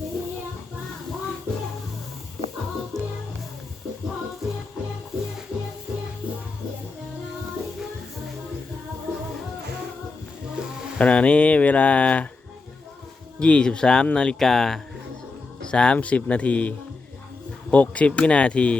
ขณะนี้เวลา 23 นาฬิกา 30 นาที 60 วินาที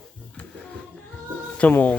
88 ชั่วโมง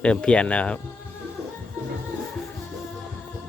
เริ่มเพียนแล้วครับ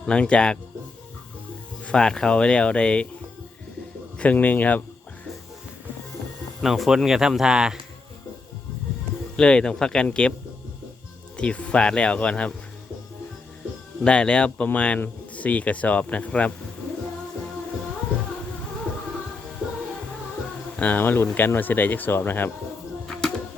หลังจากฝาดเขาไปแล้วได้ครึ่งหนึ่งครับน้องฝนก็ทำทา เลยต้องพักกันเก็บ ที่ฝาดแล้วก่อนครับ ได้แล้วประมาณสี่กระสอบนะครับอ่ามาลุ้นกันว่าจะได้จักสอบนะครับ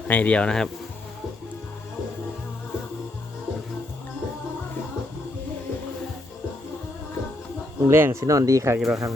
ให้เดียวนะครับ แรงสินอนดีครับที่เราทำ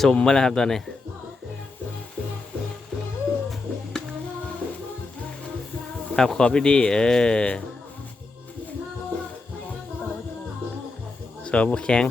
สมมาแล้วครับตอนนี้ภาพขอบดีเออสอบแข็ง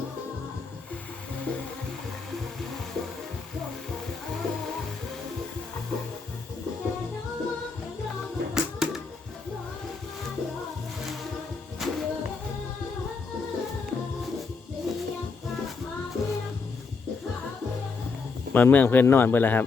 มันเมืองเพื่อนนอนเบิดแล้วครับ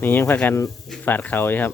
นี่ยังพากันฝาดเขาอยู่ครับ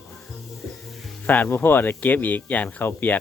ฝาดบ่พอแต่เก็บอีกอย่างเขาเปียก